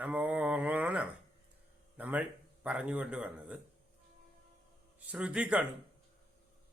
നമോ നമ നമ്മൾ പറഞ്ഞുകൊണ്ട് വന്നത് ശ്രുതികളും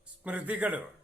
സ്മൃതികളുമാണ്.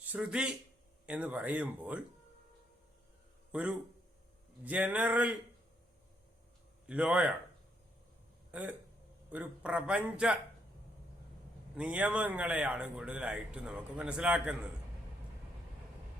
ശ്രുതി എന്ന് പറയുമ്പോൾ ഒരു ജനറൽ ലോയാണ്. അത് ഒരു പ്രപഞ്ച നിയമങ്ങളെയാണ് കൂടുതലായിട്ട് നമുക്ക് മനസ്സിലാക്കുന്നത്.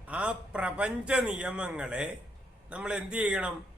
ആ പ്രപഞ്ച നിയമങ്ങളെ നമ്മൾ എന്ത് ചെയ്യണം?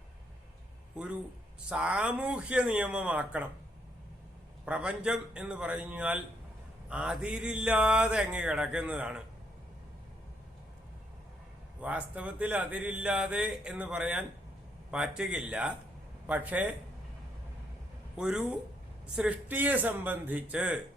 ഒരു സാമൂഹ്യ നിയമമാക്കണം. പ്രപഞ്ചം എന്ന് പറഞ്ഞാൽ അതിരില്ലാതെ അങ്ങ് കിടക്കുന്നതാണ്. വാസ്തവത്തിൽ അതിരില്ലാതെ എന്ന് പറയാൻ പറ്റുകയില്ല. പക്ഷേ ഒരു സൃഷ്ടിയെ സംബന്ധിച്ച്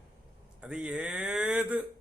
അത് ഏത്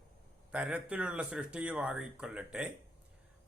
തരത്തിലുള്ള സൃഷ്ടിയുമായിക്കൊള്ളട്ടെ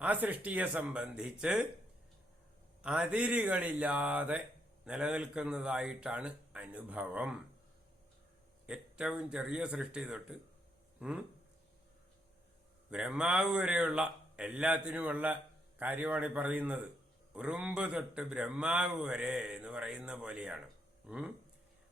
ആ സൃഷ്ടിയെ സംബന്ധിച്ച് അതിരുകളില്ലാതെ നിലനിൽക്കുന്നതായിട്ടാണ് അനുഭവം. ഏറ്റവും ചെറിയ സൃഷ്ടി തൊട്ട് ബ്രഹ്മാവ് വരെയുള്ള എല്ലാത്തിനുമുള്ള കാര്യമാണ് ഈ പറയുന്നത്. ഉറുമ്പ് തൊട്ട് ബ്രഹ്മാവ് വരെ എന്ന് പറയുന്ന പോലെയാണ്.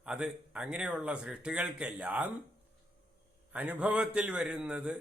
അത് അങ്ങനെയുള്ള സൃഷ്ടികൾക്കെല്ലാം അനുഭവത്തിൽ വരുന്നത്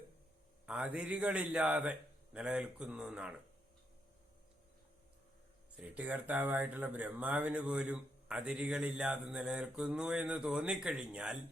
അതിരുകളില്ലാതെ നിലനിൽക്കുന്നു എന്നാണ്. സൃഷ്ടികർത്താവായിട്ടുള്ള ബ്രഹ്മാവിന് പോലും അതിരുകളില്ലാതെ നിലനിൽക്കുന്നു എന്ന് തോന്നിക്കഴിഞ്ഞാൽ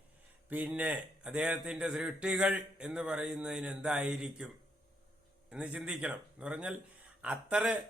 പിന്നെ അദ്ദേഹത്തിന്റെ സൃഷ്ടികൾ എന്ന് പറയുന്നതിന് എന്തായിരിക്കും എന്ന് ചിന്തിക്കണം. എന്ന് പറഞ്ഞാൽ അത്ര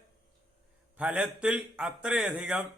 ഫലത്തിൽ അത്രയധികം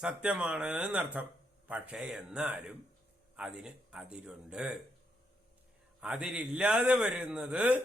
സത്യമാണ് എന്നർത്ഥം. പക്ഷേ എന്നാലും അതിന് അതിരുണ്ട്. അതിരില്ലാതെ വരുന്നത്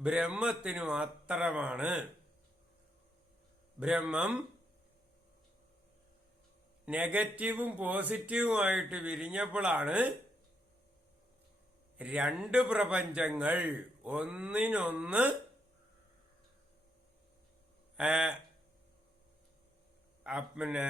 ബ്രഹ്മത്തിന് മാത്രമാണ്. ബ്രഹ്മം നെഗറ്റീവും പോസിറ്റീവുമായിട്ട് വിരിഞ്ഞപ്പോഴാണ് രണ്ട് പ്രപഞ്ചങ്ങൾ ഒന്നിനൊന്ന് പിന്നെ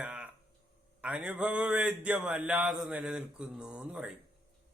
അനുഭവവേദ്യമല്ലാതെ നിലനിൽക്കുന്നു എന്ന് പറയും.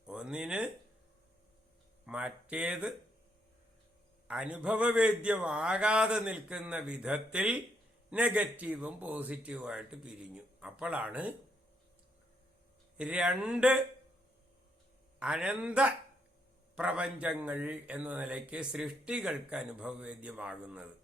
ഒന്നിന് മറ്റേത് അനുഭവവേദ്യമാകാതെ നിൽക്കുന്ന വിധത്തിൽ നെഗറ്റീവും പോസിറ്റീവുമായിട്ട് പിരിഞ്ഞു. അപ്പോഴാണ് രണ്ട് അനന്ത പ്രപഞ്ചങ്ങൾ എന്ന നിലയ്ക്ക് സൃഷ്ടികൾക്ക് അനുഭവവേദ്യമാകുന്നത്.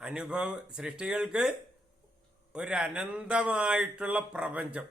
അനുഭവ സൃഷ്ടികൾക്ക് ഒരു അനന്തമായിട്ടുള്ള പ്രപഞ്ചം.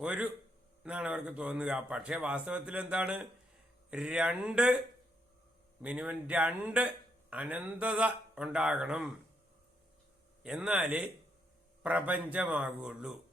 ഒരു എന്നാണ് അവർക്ക് തോന്നുക. പക്ഷേ വാസ്തവത്തിൽ എന്താണ്? രണ്ട് മിനിമം രണ്ട് അനന്തത ഉണ്ടാകണം. എന്നാലേ പ്രപഞ്ചമാകുള്ളൂ.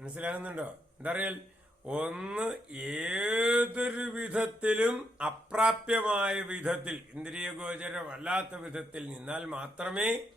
മനസ്സിലാകുന്നുണ്ടോ? എന്താ പറയൽ ഒന്ന് ഏതൊരു വിധത്തിലും അപ്രാപ്യമായ വിധത്തിൽ ഇന്ദ്രിയഗോചരമല്ലാത്ത വിധത്തിൽ നിന്നാൽ മാത്രമേ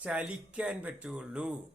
ചലിക്കാൻ പറ്റുകയുള്ളൂ.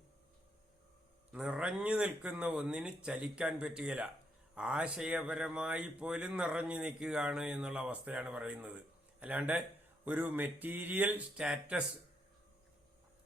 നിറഞ്ഞു നിൽക്കുന്ന ഒന്നിന് ചലിക്കാൻ പറ്റുകയില്ല. ആശയപരമായി പോലും നിറഞ്ഞു നിൽക്കുകയാണ് എന്നുള്ള അവസ്ഥയാണ് പറയുന്നത്. അല്ലാണ്ട് ഒരു മെറ്റീരിയൽ സ്റ്റാറ്റസ്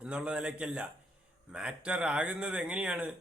എന്നുള്ള നിലയ്ക്കല്ല. മാറ്റർ ആകുന്നത് എങ്ങനെയാണ്?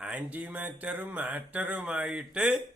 ആന്റി മാറ്ററും മാറ്ററുമായിട്ട്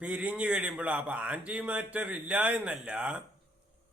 പിരിഞ്ഞു കഴിയുമ്പോൾ അപ്പൊ ആന്റി മാറ്റർ ഇല്ല എന്നല്ല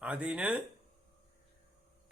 അതിന്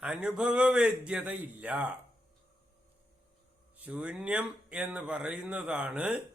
അനുഭവവേദ്യത ഇല്ല. ശൂന്യം എന്ന് പറയുന്നതാണ്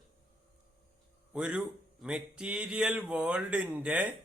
ഒരു മെറ്റീരിയൽ വേൾഡിന്റെ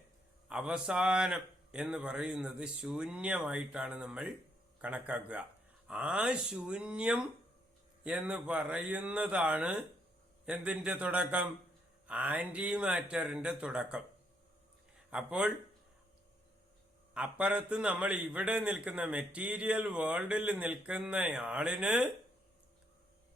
അവസാനം എന്ന് പറയുന്നത് ശൂന്യമായിട്ടാണ് നമ്മൾ കണക്കാക്കുക. ആ ശൂന്യം എന്ന് പറയുന്നതാണ് എന്തിന്റെ തുടക്കം? ആന്റി മാറ്ററിന്റെ തുടക്കം. അപ്പോൾ അപ്പുറത്ത് നമ്മൾ ഇവിടെ നിൽക്കുന്ന മെറ്റീരിയൽ വേൾഡിൽ നിൽക്കുന്ന ആളിന്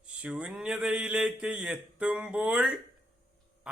ശൂന്യതയിലേക്ക് എത്തുമ്പോൾ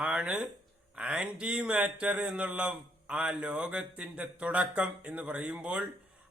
ആണ് ആന്റി മാറ്റർ എന്നുള്ള ആ ലോകത്തിന്റെ തുടക്കം എന്ന് പറയുമ്പോൾ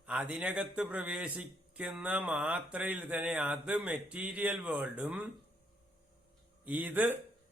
അതിനകത്ത് പ്രവേശിക്കുന്ന മാത്രയിൽ തന്നെ അത് മെറ്റീരിയൽ വേൾഡും ഇത്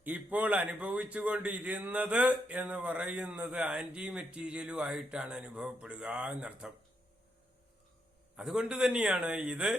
ഇപ്പോൾ അനുഭവിച്ചുകൊണ്ടിരുന്നത് എന്ന് പറയുന്നത് ആന്റി മെറ്റീരിയലും ആയിട്ടാണ് അനുഭവപ്പെടുക എന്നർത്ഥം. അതുകൊണ്ട് തന്നെയാണ് ഇത്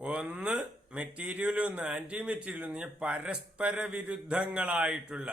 ഒന്ന് മെറ്റീരിയലും ഒന്ന് ആന്റി മെറ്റീരിയലും പരസ്പര വിരുദ്ധങ്ങളായിട്ടുള്ള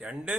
രണ്ട്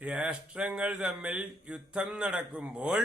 രാഷ്ട്രങ്ങൾ തമ്മിൽ യുദ്ധം നടക്കുമ്പോൾ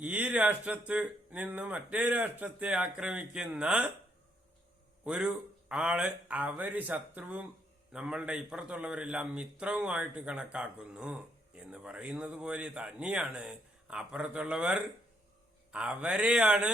ഈ രാഷ്ട്രത്തിൽ നിന്ന് മറ്റേ രാഷ്ട്രത്തെ ആക്രമിക്കുന്ന ഒരു ആൾ അവർ ശത്രുവും നമ്മളുടെ ഇപ്പുറത്തുള്ളവരെല്ലാം മിത്രവുമായിട്ട് കണക്കാക്കുന്നു എന്ന് പറയുന്നത് പോലെ തന്നെയാണ്. അപ്പുറത്തുള്ളവർ അവരെയാണ്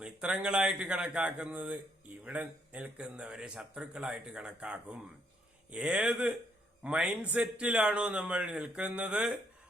മിത്രങ്ങളായിട്ട് കണക്കാക്കുന്നത് ഇവിടെ നിൽക്കുന്നവരെ ശത്രുക്കളായിട്ട് കണക്കാക്കും. ഏത് മൈൻഡ് സെറ്റിലാണോ നമ്മൾ നിൽക്കുന്നത്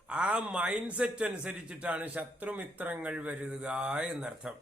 ആ മൈൻഡ് സെറ്റ് അനുസരിച്ചിട്ടാണ് ശത്രുമിത്രങ്ങൾ വരുക എന്നർത്ഥം.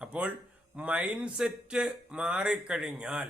അപ്പോൾ മൈൻഡ് സെറ്റ് മാറിക്കഴിഞ്ഞാൽ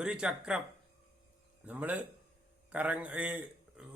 ഒരു ചക്രം നമ്മൾ കറങ്ങ ഈ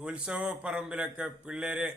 ഉത്സവ പറമ്പിലൊക്കെ പിള്ളേരെ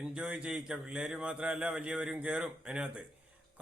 എൻജോയ് ചെയ്യിക്കുക പിള്ളേർ മാത്രമല്ല വലിയവരും കയറും അതിനകത്ത്.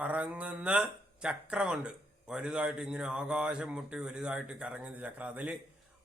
കറങ്ങുന്ന ചക്രമുണ്ട്. വലുതായിട്ട് ഇങ്ങനെ ആകാശം മുട്ടി വലുതായിട്ട് കറങ്ങുന്ന ചക്രം. അതിൽ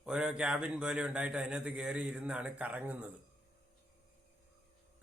ഓരോ ക്യാബിൻ പോലെ ഉണ്ടായിട്ട് അതിനകത്ത് കയറി ഇരുന്നാണ് കറങ്ങുന്നത്.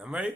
നമ്മൾ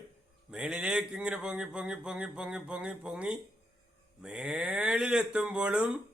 മേളിലേക്ക് ഇങ്ങനെ പൊങ്ങി പൊങ്ങി പൊങ്ങി പൊങ്ങി പൊങ്ങി പൊങ്ങി മേളിലെത്തുമ്പോഴും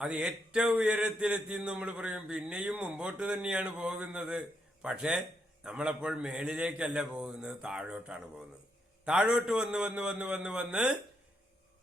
അത് ഏറ്റവും ഉയരത്തിലെത്തി നമ്മൾ പറയും. പിന്നെയും മുമ്പോട്ട് തന്നെയാണ് പോകുന്നത്. പക്ഷേ നമ്മളപ്പോൾ മേളിലേക്കല്ല പോകുന്നത് താഴോട്ടാണ് പോകുന്നത്. താഴോട്ട് വന്ന് വന്ന് വന്ന് വന്ന് വന്ന്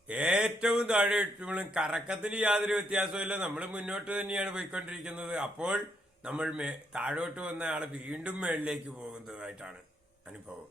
ഏറ്റവും താഴെ ഇട്ടുമ്പോഴും കറക്കത്തിൽ യാതൊരു വ്യത്യാസമില്ല നമ്മൾ മുന്നോട്ട് തന്നെയാണ് പോയിക്കൊണ്ടിരിക്കുന്നത്. അപ്പോൾ നമ്മൾ മേ താഴോട്ട് വന്ന ആൾ വീണ്ടും മേളിലേക്ക് പോകുന്നതായിട്ടാണ് അനുഭവം.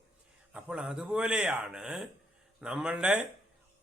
അപ്പോൾ അതുപോലെയാണ് നമ്മളുടെ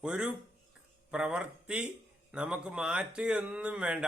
ഒരു പ്രവൃത്തി നമുക്ക് മാറ്റുകയൊന്നും വേണ്ട.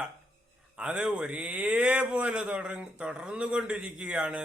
അത് ഒരേപോലെ തുടർന്ന് തുടർന്നുകൊണ്ടിരിക്കുകയാണ്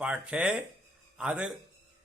പക്ഷേ അത്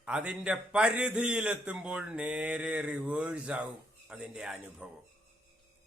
അതിന്റെ പരിധിയിലെത്തുമ്പോൾ നേരെ റിവേഴ്സ് ആകും. അതിന്റെ അനുഭവം.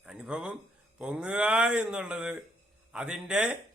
അനുഭവം പൊങ്ങുക എന്നുള്ളത് അതിന്റെ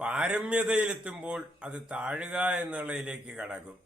പാരമ്യതയിലെത്തുമ്പോൾ അത് താഴുക എന്നുള്ളതിലേക്ക് കടക്കും.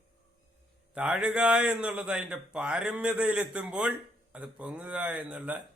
താഴുക എന്നുള്ളത് അതിന്റെ പാരമ്യതയിലെത്തുമ്പോൾ അത് പൊങ്ങുക എന്നുള്ള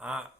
ആ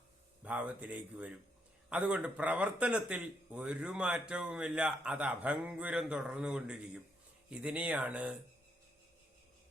ഭാവത്തിലേക്ക് വരും. അതുകൊണ്ട് പ്രവർത്തനത്തിൽ ഒരു മാറ്റവുമില്ല അത് അഭംഗുരം തുടർന്നുകൊണ്ടിരിക്കും. ഇതിനെയാണ്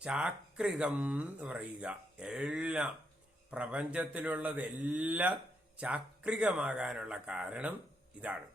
ചാക്രികം എന്ന് പറയുക. എല്ലാം പ്രപഞ്ചത്തിലുള്ളതെല്ലാം ചാക്രികമാകാനുള്ള കാരണം ഇതാണ്.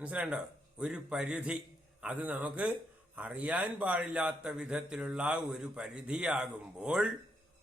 മനസ്സിലാണ്ടോ ഒരു പരിധി. അത് നമുക്ക് അറിയാൻ പാടില്ലാത്ത വിധത്തിലുള്ള ഒരു പരിധിയാകുമ്പോൾ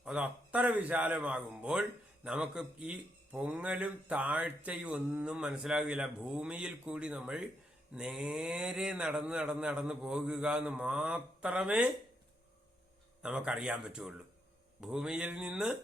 അത് അത്ര വിശാലമാകുമ്പോൾ നമുക്ക് ഈ പൊങ്ങലും താഴ്ചയും ഒന്നും മനസ്സിലാകില്ല. ഭൂമിയിൽ കൂടി നമ്മൾ നേരെ നടന്ന് നടന്ന് നടന്ന് പോകുക എന്ന് മാത്രമേ നമുക്കറിയാൻ പറ്റുള്ളൂ. ഭൂമിയിൽ നിന്ന്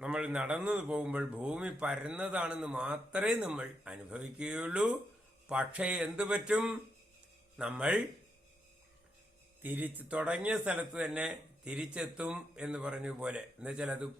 നമ്മൾ നടന്നു പോകുമ്പോൾ ഭൂമി പരന്നതാണെന്ന് മാത്രമേ നമ്മൾ അനുഭവിക്കുകയുള്ളൂ. പക്ഷേ എന്തു പറ്റും? നമ്മൾ തിരിച്ച് തുടങ്ങിയ സ്ഥലത്ത് തന്നെ തിരിച്ചെത്തും എന്ന് പറഞ്ഞ പോലെ എന്നുവെച്ചാൽ അത്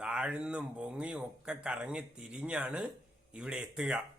താഴ്ന്നും പൊങ്ങിയും ഒക്കെ കറങ്ങി തിരിഞ്ഞാണ് ഇവിടെ എത്തുക.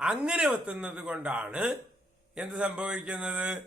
അങ്ങനെ എത്തുന്നത് കൊണ്ടാണ് എന്ത് സംഭവിക്കുന്നത്?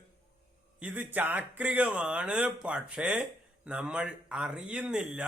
ഇത് ചാക്രികമാണ്. പക്ഷേ നമ്മൾ അറിയുന്നില്ല.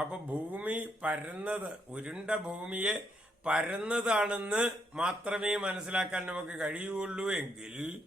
അപ്പൊ ഭൂമി പരന്നത് ഉരുണ്ട ഭൂമിയെ പരന്നതാണെന്ന് മാത്രമേ മനസ്സിലാക്കാൻ നമുക്ക് കഴിയുള്ളൂ എങ്കിൽ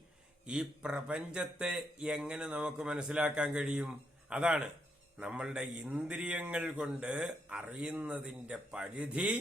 ഈ പ്രപഞ്ചത്തെ എങ്ങനെ നമുക്ക് മനസ്സിലാക്കാൻ കഴിയും? അതാണ് നമ്മളുടെ ഇന്ദ്രിയങ്ങൾ കൊണ്ട് അറിയുന്നതിന്റെ പരിധി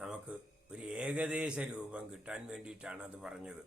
നമുക്ക് ഒരു ഏകദേശ രൂപം കിട്ടാൻ വേണ്ടിയിട്ടാണ് അത് പറഞ്ഞത്.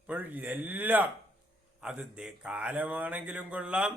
അപ്പോൾ ഇതെല്ലാം അത് കാലമാണെങ്കിലും കൊള്ളാം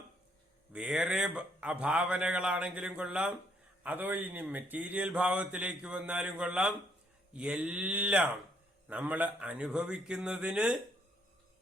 വേറെ അഭാവനകളാണെങ്കിലും കൊള്ളാം. അതോ ഇനി മെറ്റീരിയൽ ഭാവത്തിലേക്ക് വന്നാലും കൊള്ളാം. എല്ലാം നമ്മൾ അനുഭവിക്കുന്നതിന്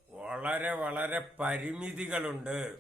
വളരെ വളരെ പരിമിതികളുണ്ട്.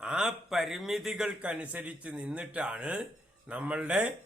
ആ പരിമിതികൾക്കനുസരിച്ച് നിന്നിട്ടാണ് നമ്മളുടെ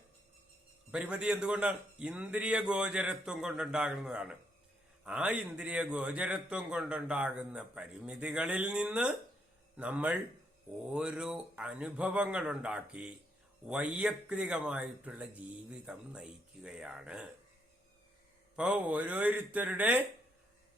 പരിമിതി എന്തുകൊണ്ടാണ്? ഇന്ദ്രിയ ഗോചരത്വം കൊണ്ടുണ്ടാകുന്നതാണ്. ആ ഇന്ദ്രിയ ഗോചരത്വം കൊണ്ടുണ്ടാകുന്ന പരിമിതികളിൽ നിന്ന് നമ്മൾ ഓരോ അനുഭവങ്ങളുണ്ടാക്കി വൈയക്തികമായിട്ടുള്ള ജീവിതം നയിക്കുകയാണ്. അപ്പോൾ ഓരോരുത്തരുടെ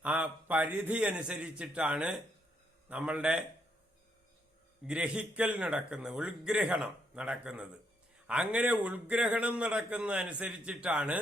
ആ പരിധി അനുസരിച്ചിട്ടാണ് നമ്മളുടെ ഗ്രഹിക്കൽ നടക്കുന്നത് ഉൾഗ്രഹണം നടക്കുന്നത്. അങ്ങനെ ഉൾഗ്രഹണം നടക്കുന്ന അനുസരിച്ചിട്ടാണ്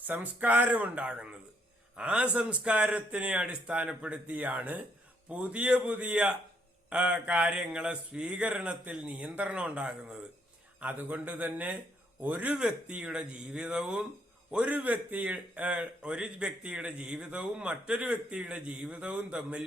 സംസ്കാരം ഉണ്ടാകുന്നത്. ആ സംസ്കാരത്തിനെ അടിസ്ഥാനപ്പെടുത്തിയാണ് പുതിയ പുതിയ കാര്യങ്ങളെ സ്വീകരണത്തിൽ നിയന്ത്രണം ഉണ്ടാകുന്നത്. അതുകൊണ്ട് തന്നെ ഒരു വ്യക്തിയുടെ ജീവിതവും ഒരു വ്യക്തി ഒരു വ്യക്തിയുടെ ജീവിതവും മറ്റൊരു വ്യക്തിയുടെ ജീവിതവും തമ്മിൽ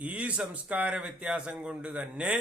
ഈ സംസ്കാര വ്യത്യാസം കൊണ്ട് തന്നെ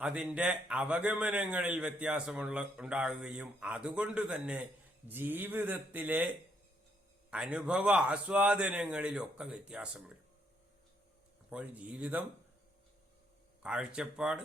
അതിന്റെ അവഗമനങ്ങളിൽ വ്യത്യാസമുള്ള ഉണ്ടാകുകയും അതുകൊണ്ട് തന്നെ ജീവിതത്തിലെ അനുഭവ ആസ്വാദനങ്ങളിലൊക്കെ വ്യത്യാസം വരും. അപ്പോൾ ജീവിതം കാഴ്ചപ്പാട്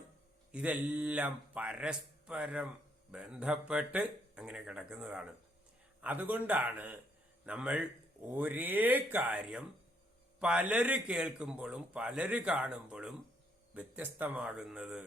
ഇതെല്ലാം പരസ്പരം ബന്ധപ്പെട്ട് അങ്ങനെ കിടക്കുന്നതാണ്. അതുകൊണ്ടാണ് നമ്മൾ ഒരേ കാര്യം പലര് കേൾക്കുമ്പോഴും പലര് കാണുമ്പോഴും വ്യത്യസ്തമാകുന്നത്.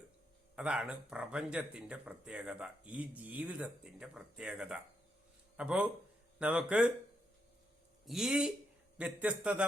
അതാണ് പ്രപഞ്ചത്തിന്റെ പ്രത്യേകത ഈ ജീവിതത്തിന്റെ പ്രത്യേകത. അപ്പോൾ നമുക്ക് ഈ വ്യത്യസ്തത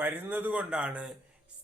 വരുന്നത് കൊണ്ടാണ്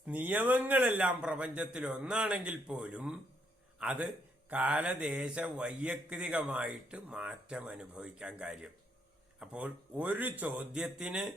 നിയമങ്ങളെല്ലാം പ്രപഞ്ചത്തിൽ ഒന്നാണെങ്കിൽ പോലും അത് കാലദേശ വൈയക്തികമായിട്ട് മാറ്റം അനുഭവിക്കാൻ കാര്യം. അപ്പോൾ ഒരു ചോദ്യത്തിന്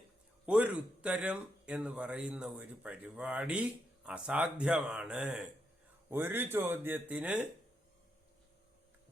ഒരു ഉത്തരം എന്ന് പറയുന്ന ഒരു പരിപാടി അസാധ്യമാണ്. ഒരു ചോദ്യത്തിന്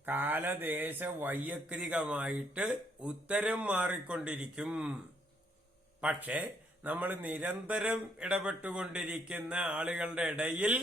കാലദേശ വൈയക്തികമായിട്ട് ഉത്തരം മാറിക്കൊണ്ടിരിക്കും. പക്ഷേ നമ്മൾ നിരന്തരം ഇടപെട്ടുകൊണ്ടിരിക്കുന്ന ആളുകളുടെ ഇടയിൽ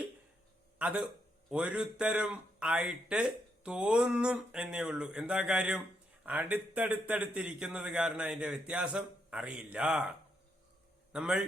അത് ഒരുത്തരം ആയിട്ട് തോന്നും എന്നേ ഉള്ളൂ. എന്താ കാര്യം? അടുത്തടുത്തടുത്തിരിക്കുന്നത് കാരണം അതിന്റെ വ്യത്യാസം അറിയില്ല. നമ്മൾ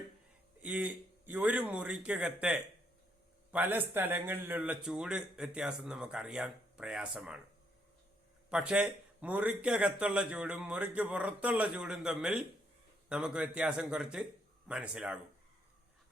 ഈ ഒരു മുറിക്കകത്തെ പല സ്ഥലങ്ങളിലുള്ള ചൂട് വ്യത്യാസം നമുക്കറിയാൻ പ്രയാസമാണ്. പക്ഷേ മുറിക്കകത്തുള്ള ചൂടും മുറിക്ക് പുറത്തുള്ള ചൂടും തമ്മിൽ നമുക്ക് വ്യത്യാസം കുറച്ച് മനസ്സിലാകും.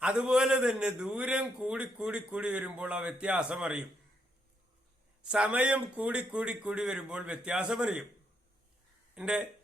അതുപോലെ തന്നെ ദൂരം കൂടി കൂടി കൂടി വരുമ്പോൾ ആ വ്യത്യാസം അറിയും. സമയം കൂടി കൂടി കൂടി വരുമ്പോൾ വ്യത്യാസം അറിയും. എന്റെ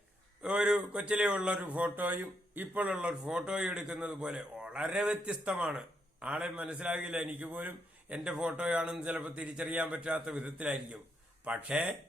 ഒരു കൊച്ചിലെ ഉള്ള ഒരു ഫോട്ടോയും ഇപ്പോഴുള്ള ഒരു ഫോട്ടോയും എടുക്കുന്നത് പോലെ വളരെ വ്യത്യസ്തമാണ്. ആളെ മനസ്സിലാകില്ല എനിക്ക് പോലും എന്റെ ഫോട്ടോയാണെന്ന് ചിലപ്പോൾ തിരിച്ചറിയാൻ പറ്റാത്ത വിധത്തിലായിരിക്കും. പക്ഷേ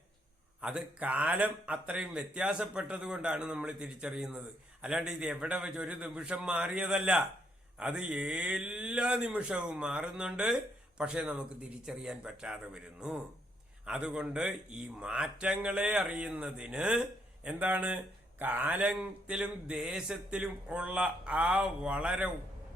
അത് കാലം അത്രയും വ്യത്യാസപ്പെട്ടത് കൊണ്ടാണ് നമ്മൾ തിരിച്ചറിയുന്നത്. അല്ലാണ്ട് ഇത് എവിടെ വെച്ച് ഒരു നിമിഷം മാറിയതല്ല. അത് എല്ലാ നിമിഷവും മാറുന്നുണ്ട്. പക്ഷേ നമുക്ക് തിരിച്ചറിയാൻ പറ്റാതെ വരുന്നു. അതുകൊണ്ട് ഈ മാറ്റങ്ങളെ അറിയുന്നതിന് എന്താണ്? കാലത്തിലും ദേശത്തിലും ഉള്ള ആ വളരെ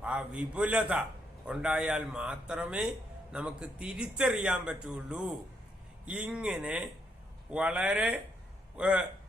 ആ വിപുലത ഉണ്ടായാൽ മാത്രമേ നമുക്ക് തിരിച്ചറിയാൻ പറ്റുള്ളൂ. ഇങ്ങനെ വളരെ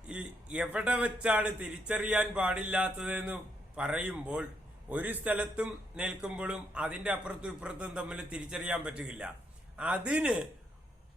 ഈ എവിടെ വെച്ചാണ് തിരിച്ചറിയാൻ പാടില്ലാത്തതെന്ന് പറയുമ്പോൾ ഒരു സ്ഥലത്തും നിൽക്കുമ്പോഴും അതിന്റെ അപ്പുറത്തും ഇപ്പുറത്തും തമ്മിൽ തിരിച്ചറിയാൻ പറ്റുകയില്ല. അതിന്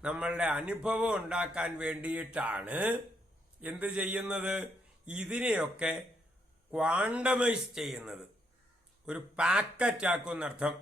നമ്മളുടെ അനുഭവം ഉണ്ടാക്കാൻ വേണ്ടിയിട്ടാണ് എന്ത് ചെയ്യുന്നത്? ഇതിനെയൊക്കെ ക്വാണ്ടമൈസ് ചെയ്യുന്നത്. ഒരു പാക്കറ്റ് ആക്കുന്നർത്ഥം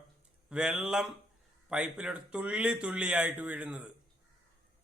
വെള്ളം പൈപ്പിലൂടെ തുള്ളി തുള്ളിയായിട്ട് വീഴുന്നത്.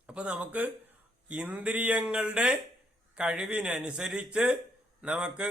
അപ്പോൾ നമുക്ക് ഇന്ദ്രിയങ്ങളുടെ കഴിവിനനുസരിച്ച് നമുക്ക്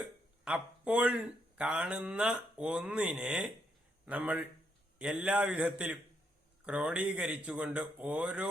അപ്പോൾ കാണുന്ന ഒന്നിനെ നമ്മൾ എല്ലാ വിധത്തിലും ക്രോഡീകരിച്ചുകൊണ്ട് ഓരോ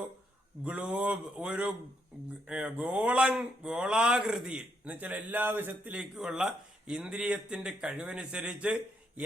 ഗ്ലോബ് ഒരു ഗോളം ഗോളാകൃതിയിൽ എന്നുവെച്ചാൽ എല്ലാ വിധത്തിലേക്കുമുള്ള ഇന്ദ്രിയത്തിന്റെ കഴിവനുസരിച്ച്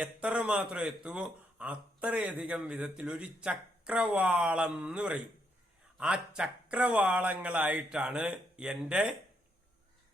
എത്രമാത്രം എത്തുമോ അത്രയധികം വിധത്തിൽ ഒരു ചക്രവാളം എന്ന് പറയും. ആ ചക്രവാളങ്ങളായിട്ടാണ് എന്റെ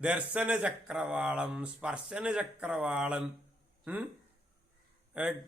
ദർശന ചക്രവാളം സ്പർശന ചക്രവാളം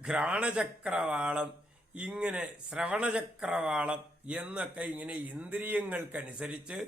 ഘ്രാണചക്രവാളം ഇങ്ങനെ ശ്രവണചക്രവാളം എന്നൊക്കെ ഇങ്ങനെ ഇന്ദ്രിയങ്ങൾക്കനുസരിച്ച്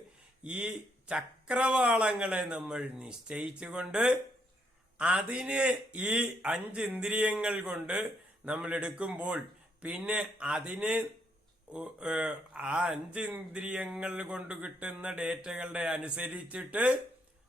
ഈ ചക്രവാളങ്ങളെ നമ്മൾ നിശ്ചയിച്ചുകൊണ്ട് അതിന് ഈ അഞ്ച് ഇന്ദ്രിയങ്ങൾ കൊണ്ട് നമ്മൾ എടുക്കുമ്പോൾ പിന്നെ അതിനെ ആ അഞ്ച് ഇന്ദ്രിയങ്ങൾ കൊണ്ട് കിട്ടുന്ന ഡേറ്റകളുടെ അനുസരിച്ചിട്ട്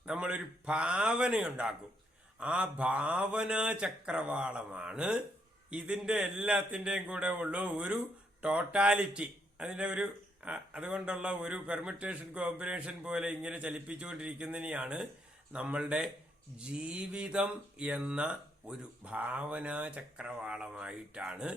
നമ്മളൊരു ഭാവനയുണ്ടാക്കും. ആ ഭാവനാ ചക്രവാളമാണ് ഇതിന്റെ എല്ലാത്തിന്റെയും കൂടെ ഉള്ള ഒരു ടോട്ടാലിറ്റി. അതിന്റെ ഒരു അതുകൊണ്ടുള്ള ഒരു പെർമിറ്റേഷൻ കോമ്പിനേഷൻ പോലെ ഇങ്ങനെ ചലിപ്പിച്ചുകൊണ്ടിരിക്കുന്നതിനെയാണ് നമ്മളുടെ ജീവിതം എന്ന ഒരു ഭാവനാ ചക്രവാളമായിട്ടാണ്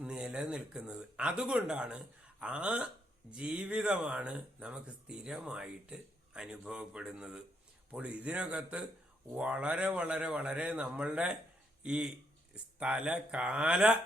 നിലനിൽക്കുന്നത്. അതുകൊണ്ടാണ് ആ ജീവിതമാണ് നമുക്ക് സ്ഥിരമായിട്ട് അനുഭവപ്പെടുന്നത്. അപ്പോൾ ഇതിനകത്ത് വളരെ വളരെ വളരെ നമ്മളുടെ ഈ സ്ഥല കാല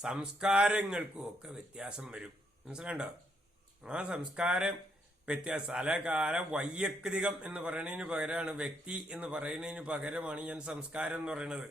സംസ്കാരങ്ങൾക്കും ഒക്കെ വ്യത്യാസം വരും. മനസ്സിലുണ്ടോ ആ സംസ്കാരം വ്യത്യാസം സ്ഥലകാല വൈയക്തികം എന്ന് പറയുന്നതിന് പകരമാണ് വ്യക്തി എന്ന് പറയുന്നതിന് പകരമാണ് ഞാൻ സംസ്കാരം എന്ന് പറയുന്നത്.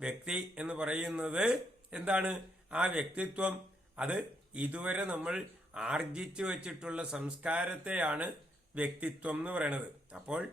വ്യക്തി എന്ന് പറയുന്നത് എന്താണ്? ആ വ്യക്തിത്വം അത് ഇതുവരെ നമ്മൾ ആർജിച്ചു വച്ചിട്ടുള്ള സംസ്കാരത്തെയാണ് വ്യക്തിത്വം എന്ന് പറയുന്നത് അപ്പോൾ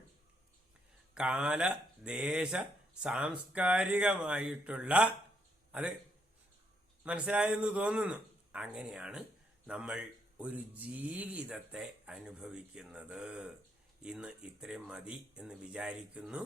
കാല ദേശ സാംസ്കാരികമായിട്ടുള്ള അത് മനസ്സിലായെന്ന് തോന്നുന്നു. അങ്ങനെയാണ് നമ്മൾ ഒരു ജീവിതത്തെ അനുഭവിക്കുന്നത്. ഇന്ന് ഇത്രയും മതി എന്ന് വിചാരിക്കുന്നു.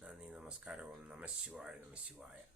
നന്ദി നമസ്കാരവും. നമശിവായ നമശിവായ